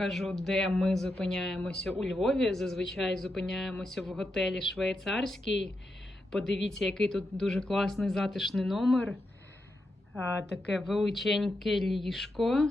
Кажу, де ми зупиняємося у Львові. Зазвичай зупиняємося в готелі Швейцарський. Подивіться, який тут дуже класний затишний номер. Таке величеньке ліжко.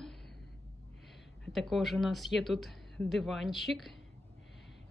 Також у нас є тут диванчик,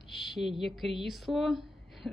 ще є крісло.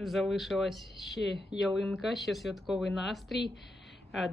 Залишилась ще ялинка, ще святковий настрій.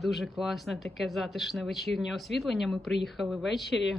Дуже класне таке затишне вечірнє освітлення. Ми приїхали ввечері.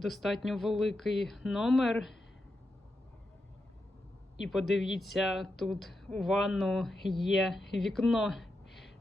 Достатньо великий номер. І подивіться, тут у ванну є вікно.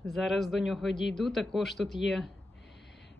Зараз до нього дійду. Також тут є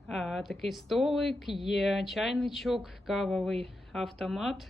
а, такий столик, є чайничок, кавовий автомат.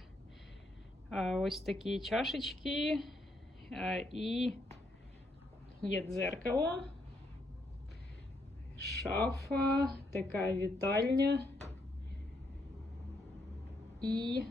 А, ось такі чашечки. А, і є дзеркало, шафа, така вітальня. І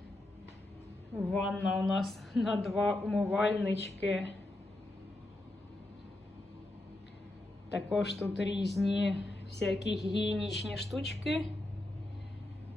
ванна у нас на два умивальнички. Також тут різні всякі гігієнічні штучки.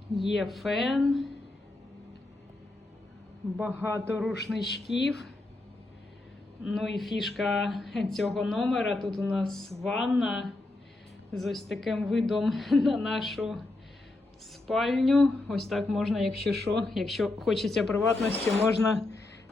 Є фен, багато рушничків. Ну і фішка цього номера. Тут у нас ванна з ось таким видом на нашу спальню. Ось так можна, якщо що, якщо хочеться приватності, можна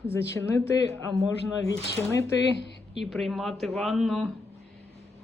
зачинити, а можна відчинити і приймати ванну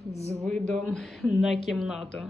з видом на кімнату.